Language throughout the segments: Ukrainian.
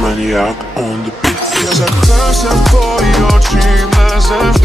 maniac on the beat. Закройся твой очи на завтра.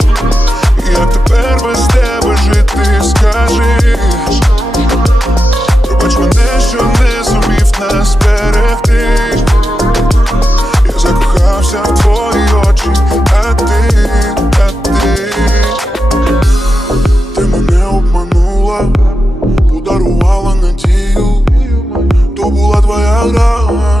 була твоя гра,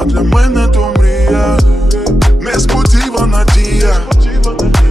а для мене то мрія, несподівана дія,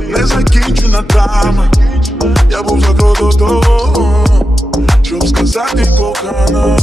не закінчена драма. Я був закрото того, щоб сказати кохана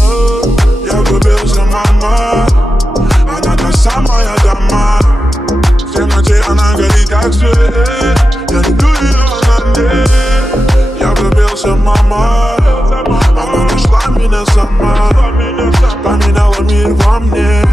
во мне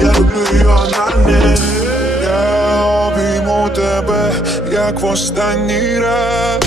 Я люблю її анальне Я обійму тебе, як в останній раз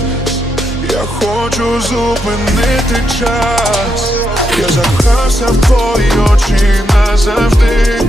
Я хочу зупинити час Я закахався в твої очі назавжди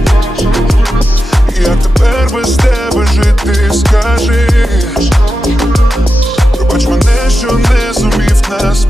Як тепер без тебе жити скажи Пробач мене, що не зумів нас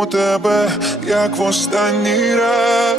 обійму тебе, як в останній раз.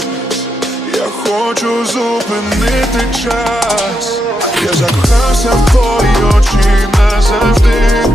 Я хочу зупинити час. Я закохався в твої очі назавжди.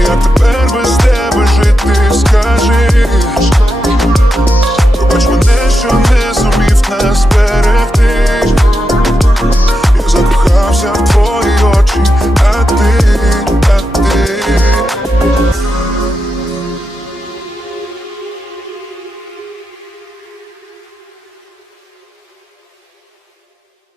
Я тепер без тебе